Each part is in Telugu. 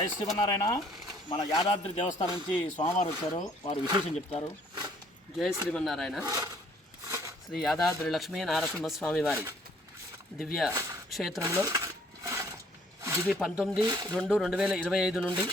జై శ్రీమన్నారాయణ. మన యాదాద్రి దేవస్థానం నుంచి స్వామివారు వచ్చారు. వారు విశేషం చెప్తారు. జయ శ్రీమన్నారాయణ. శ్రీ యాదాద్రి లక్ష్మీ నారసింహస్వామి వారి దివ్య క్షేత్రంలో దివి పంతొమ్మిది రెండు రెండు వేల ఇరవై ఐదు నుండి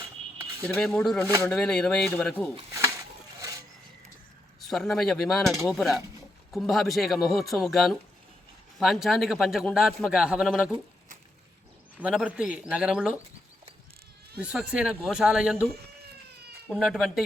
ఇరవై మూడు రెండు రెండు వేల ఇరవై ఐదు వరకు స్వర్ణమయ విమాన గోపుర కుంభాభిషేక మహోత్సవం గాను పాంచానిక పంచగుండాత్మక హవనమునకు వనపర్తి నగరంలో విశ్వక్సేన గోశాలయందు ఉన్నటువంటి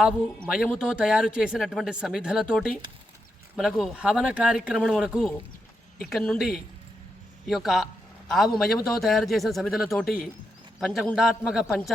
ఆవు మయముతో తయారు చేసినటువంటి సమిధలతోటి మనకు హవన కార్యక్రమం వరకు ఇక్కడ నుండి ఈ యొక్క ఆవు మయముతో తయారు చేసిన సమిధలతోటి పంచగుండాత్మక పంచ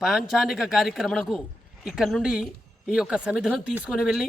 పాంచానిక కార్యక్రమకు ఇక్కడ నుండి ఈ యొక్క సమిధలను తీసుకొని వెళ్ళి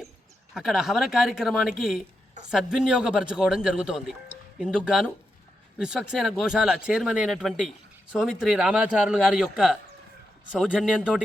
అక్కడ హవన కార్యక్రమానికి సద్వినియోగపరచుకోవడం జరుగుతోంది. ఇందుకు గాను విశ్వక్సేన గోశాల చైర్మన్ అయినటువంటి సౌమిత్రి రామాచారులు గారి యొక్క సౌజన్యంతో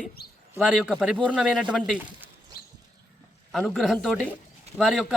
వారి యొక్క పరిపూర్ణమైనటువంటి అనుగ్రహంతో వారి యొక్క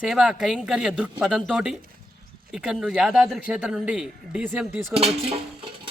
సేవా కైంకర్య దృక్పథంతో ఇక్కడ యాదాద్రి క్షేత్రం నుండి డీసీఎం తీసుకొని వచ్చి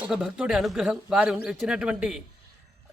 ఒక భక్తుడి అనుగ్రహం వారు ఇచ్చినటువంటి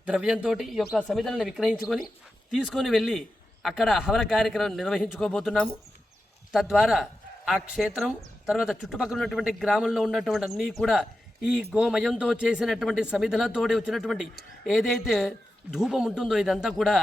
ద్రవ్యంతో ఈ యొక్క సమితులను విక్రయించుకొని తీసుకొని వెళ్ళి అక్కడ హవన కార్యక్రమం నిర్వహించుకోబోతున్నాము. తద్వారా ఆ క్షేత్రం తర్వాత చుట్టుపక్కల ఉన్నటువంటి గ్రామంలో ఉన్నటువంటి అన్నీ కూడా ఈ గోమయంతో చేసినటువంటి సమిధలతోటి వచ్చినటువంటి ఏదైతే ధూపం ఉంటుందో ఇదంతా కూడా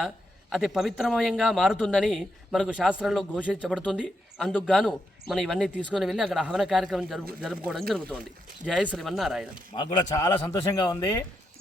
అతి పవిత్రమయంగా మారుతుందని మనకు శాస్త్రంలో ఘోషించబడుతుంది. అందుకు గాను మనం ఇవన్నీ తీసుకొని వెళ్ళి అక్కడ హవన కార్యక్రమం జరుపు జరుపుకోవడం జరుగుతోంది. జయ శ్రీమన్నారాయణ. మాకు కూడా చాలా సంతోషంగా ఉంది.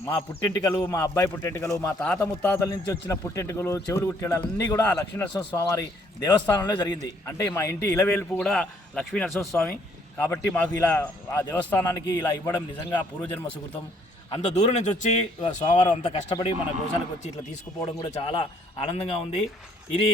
మా పుట్టింటికలు మా అబ్బాయి పుట్టింటికలు మా తాత ముత్తాతల నుంచి వచ్చిన పుట్టింటికలు చెవులు కుట్టేయాలన్నీ కూడా లక్ష్మీనరసింహ స్వామి దేవస్థానంలో జరిగింది. అంటే మా ఇంటి ఇలవేల్పు కూడా లక్ష్మీ నరసింహస్వామి. కాబట్టి మాకు ఇలా ఆ దేవస్థానానికి ఇలా ఇవ్వడం నిజంగా పూర్వజన్మ సుకృతం. అంత దూరం నుంచి వచ్చి స్వామివారు అంత కష్టపడి మన గోశాలకు వచ్చి ఇట్లా తీసుకుపోవడం కూడా చాలా ఆనందంగా ఉంది. ఇది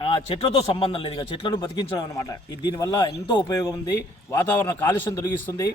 ఆ, చెట్లతో సంబంధం లేదు ఇక. చెట్లను బతికించడం అనమాట ఇది దీనివల్ల ఎంతో ఉపయోగం ఉంది. వాతావరణ కాలుష్యం తొలగిస్తుంది.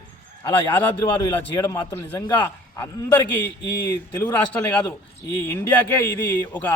అలా యాదాద్రి వారు ఇలా చేయడం మాత్రం నిజంగా అందరికీ ఈ తెలుగు రాష్ట్రాలే కాదు ఈ ఇండియాకే ఇది ఒక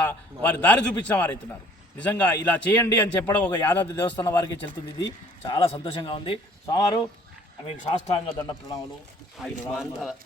వారి దారి చూపించిన వారు అవుతున్నారు నిజంగా ఇలా చేయండి అని చెప్పడం ఒక యాదాద్రి దేవస్థానం వారికి చెల్తుంది. ఇది చాలా సంతోషంగా ఉంది. స్వామివారు మీకు శాస్త్రాంగ దండ ప్రణామాలు.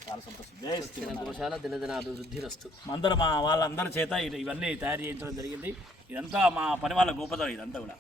చాలా సంతోషం. దినదిన అభివృద్ధి రస్తు. అందరూ మా వాళ్ళందరి చేత ఇది- ఇవన్నీ తయారు చేయించడం జరిగింది. ఇదంతా మా పని వాళ్ళ గోపదం ఇదంతా కూడా.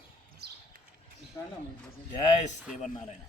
జై శ్రీవన్నారాయణ